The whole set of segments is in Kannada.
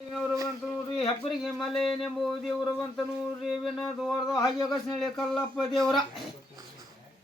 ನೋಡ್ರಿ ಹೆಬ್ಬರಿಗೆ ಮಲೆ ನೆಂಬುವ ದೇವರು ಬಂತು ನೋಡ್ರಿ ವಿನೋದವಾರದ ಹಾಗೆ ಕಲ್ಲಪ್ಪ ದೇವರ.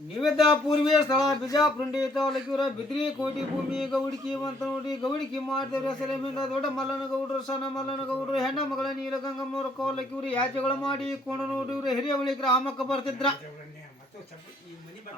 ನಿವೇದ ಪೂರ್ವೀಯ ಸ್ಥಳ, ಬಿಜಾಪುರುಂಡಿ ತಾಲೂಕಿವರ ಬಿದ್ರಿ ಕೋಟಿ ಭೂಮಿ ಗೌಡಿಕಿ ನೋಡಿ ಗೌಡಿಕಿ ಮಾಡಿದವರ ಸೆಲೆಮಿಂದ ದೊಡ್ಡ ಮಲ್ಲನ ಗೌಡ್ರು ಸಣ್ಣ ಮಲ್ಲನ ಗೌಡ್ರು ಹೆಣ್ಣ ಮಗಳ ನೀಲಗಂಗಮ್ಮನವ್ರ ಕೋಲಕ್ಕಿವ್ರು ಯಾಜಗಳು ಮಾಡಿ ಕೊಂಡು ನೋಡಿ ಇವ್ರು ಹಿರಿಯವಳಿ ಗ್ರಾಮಕ್ಕೆ ಬರ್ತಿದ್ರ.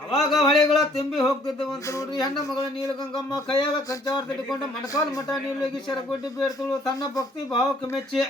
ಅವಾಗ ಹೊಳೆಗಳ ತುಂಬಿ ಅಂತ ನೋಡ್ರಿ, ಹೆಣ್ಣ ಮಗಳ ನೀಲಗಂಗಮ್ಮ ಕೈಯಾಗ ಕಂಚಾರ ತಿಟ್ಕೊಂಡು ಮಣಕಾಲ್ ಮಠ ನೀಲಗಿ ಗುಡ್ಡಿ ಬೇರ್ತಳು, ತನ್ನ ಭಕ್ತಿ ಭಾವಕ್ಕೆ ಮೆಚ್ಚಿ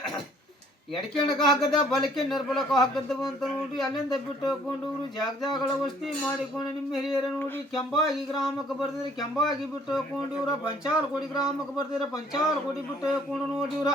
ಎಡಕೆಣಕ ಹಾಕದ, ಬಲಕ್ಕೆ ನಿರ್ಬಲಕ ಹಾಕದ್ದವು ಅಂತ ನೋಡ್ರಿ, ಅಲ್ಲಿಂದ ಬಿಟ್ಟು ಹೋಗ್ಕೊಂಡು ಜಾಗ ಜಾಗಗಳ ವಸ್ತಿ ಮಾಡಿಕೊಂಡು ನಿಮ್ಮ ಹಿರಿಯರ ನೋಡಿ, ಕೆಂಬಾಗಿ ಗ್ರಾಮಕ್ಕೆ ಬರ್ತಿದ್ರೆ ಕೆಂಬಾಗಿ ಬಿಟ್ಟು ಹೋಗ್ಕೊಂಡು ಇವ್ರ ಪಂಚಾಲಕೋಡಿ ಗ್ರಾಮಕ್ಕೆ ಬರ್ತಿದ್ರೆ ಪಂಚಾಲಕೋಡಿ ಬಿಟ್ಟು ಹೋಗ್ಕೊಂಡು ನೋಡಿ ಇವ್ರ.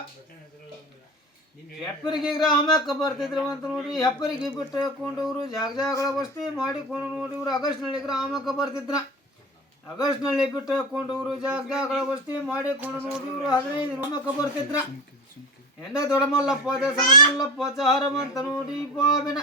ಹೆಪ್ಪರಿಗೆ ಗ್ರಾಮಕ್ಕೆ ಬರ್ತಿದ್ರು ಅಂತ ನೋಡ್ರಿ ಹೆಪ್ಪರಿಗೆ ಬಿಟ್ಟು ಹಾಕೊಂಡು ಇವರು ಜಾಗ ಜಾಗಗಳ ವಸ್ತಿ ಮಾಡಿಕೊಂಡು ನೋಡಿ ಇವ್ರು ಆಗಸ್ಟ್ನಲ್ಲಿ ಗ್ರಾಮಕ್ಕೆ ಬರ್ತಿದ್ರ. ಆಗಸ್ಟ್ನಲ್ಲಿ ಬಿಟ್ಟು ಇವರು ಜಾಗ ಜಾಗಗಳ ವಸ್ತಿ ಮಾಡಿಕೊಂಡು ನೋಡಿ ಇವರು ಹದಿನೈದು ಗ್ರಾಮಕ್ಕೆ ಬರ್ತಿದ್ರ. ಎಂದ ದೊಡ್ಡ ಮಲ್ಲಪ್ಪ ಅದೇ ಸಣ್ಣ ಮಲ್ಲಪ್ಪ ಚಾರಮ ಅಂತ ನೋಡಿ ಬಾಬಿನ.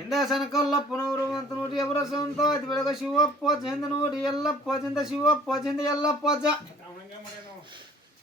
ಎಂದ ಸನಕಲ್ಲಪ್ಪನವರು ಕಲ್ಲಪ್ಪನವರು ಅಂತ ನೋಡಿ ಅವರ ಸ್ವಂತ ಬೆಳಗ್ಗೆ ಬೆಳಗ ಶಿವಪ್ಪ ಚಂದ ನೋಡಿ ಎಲ್ಲಪ್ಪ ಚಂದ ಶಿವಪ್ಪ ಚಂದ ಎಲ್ಲಪ್ಪ ಚ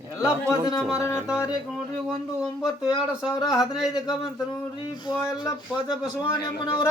ಎಲ್ಲಪ್ಪ ಪೋಜನ ಮರಣ ತಾರೀಕು ನೋಡ್ರಿ ಒಂದು ಒಂಬತ್ತು ಎರಡು ಸಾವಿರ ಹದಿನೈದಕ್ಕೆ ಬಂತು ನೋಡ್ರಿ ಪ ಎಲ್ಲಪ್ಪ ಬಸವಾನಿ ಅಮ್ಮನವರ.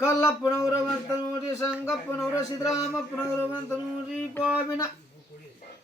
ಕಲ್ಲಪ್ಪನವರ ಬಂತ ನೋಡ್ರಿ ಸಂಗಪ್ಪನವರ ಸಿದ್ದರಾಮಪ್ಪನವರ ಬಂತ ನೋಡ್ರಿ ಪಾವಿನ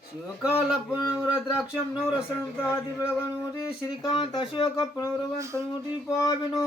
ಶಿವಕಾಲಪ್ಪನವರ ದ್ರಾಕ್ಷಮ್ಮನವರ ಸಂತ ಆದಿ ಬೆಳಗ ನೋಡಿ ಶ್ರೀಕಾಂತ್ ಅಶೋಕಪ್ಪನವರು ಬಂತ ನೋಡ್ರಿ ಪಾವಿನು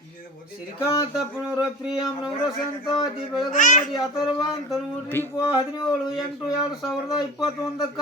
ಶ್ರೀಕಾಂತಪ್ಪನವರ ಪುನರ ಪ್ರಿಯಂ ಆದಿ ಸಂತಾತಿ ಬೆಳಗಾವಿ ಅಥರ್ವ ಅಂತ ನೋಡ್ರಿ ಪ ಹದಿನೇಳು, ಎಂಟು, ಎರಡು ಸಾವಿರದ ಇಪ್ಪತ್ತೊಂದಕ್ಕ.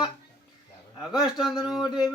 ಆಗಸ್ಟ್ ಅಂತ ನೋಡ್ರಿ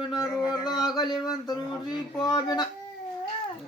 ವರ್ದ ಆಗಲಿ ಬಂತ ನೋಡ್ರಿ ಪಾವಿನ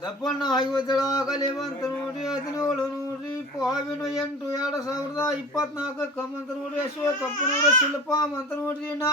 ದಪ್ಪಣ್ಣ ಐವತ್ತೇಳು ಆಗಲಿ ಬಂತ ನೋಡ್ರಿ ಹದಿನೇಳು ನೋಡ್ರಿ ಪಾವಿನ ಎಂಟು, ಎರಡು ಸಾವಿರದ ಇಪ್ಪತ್ನಾಲ್ಕಕ್ಕೆ ಮಂತ ನೋಡ್ರಿ ಅಶೋಕಪ್ಪನವರ ಶಿಲ್ಪ ಅಂತ ನೋಡ್ರಿ ನಾ.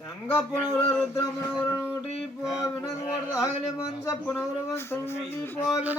ಸಂಗಪ್ಪನವರ, ರುದ್ರಮ್ಮನವರ ನೋಡ್ರಿ ಪಾವಿನ ಆಗಲಿ ಮಂಜಪ್ಪನವರ ಬಂತ ನೋಡ್ರಿ ಪಾವಿನ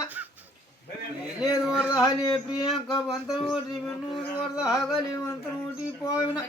ಎಲ್ಲಿಯದು ವರ್ದ ಹಲಿ ಪ್ರಿಯಾಂಕ ಬಂತ ನೋಡ್ರಿ ಬೆನ್ನೂರು ವರ್ದ ಆಗಲಿ ಅಂತ ನೋಡಿ ಪಾವಿನ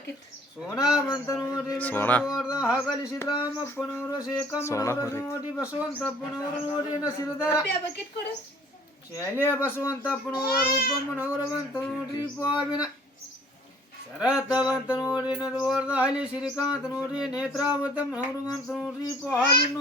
ಸೋನಾ ಬಂತ ನೋಡ್ರಿ ವರ್ದ ಆಗಲಿ ಸಿದ್ದರಾಮಪ್ಪನವರು ಶೇಖಮ್ಮನವರು ನೋಡಿ ಬಸವಂತಪ್ಪನವರು ನೋಡ್ರಿ ನಸಿರುದಾರ ಶೈಲಿಯ ಬಸವಂತಪ್ಪನವರು ರೂಪಮ್ಮನವರು ಬಂತ ನೋಡ್ರಿ ಪಾವಿನ ಶರತ ಬಂತ ನೋಡ್ರಿ ನಡುವರ್ದ ಹಲಿ ಶ್ರೀಕಾಂತ ನೋಡ್ರಿ ನೇತ್ರಾವತಮ್ಮನವರು ಬಂತ ನೋಡ್ರಿ ಪಾವಿನ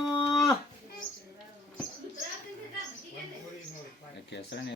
Australia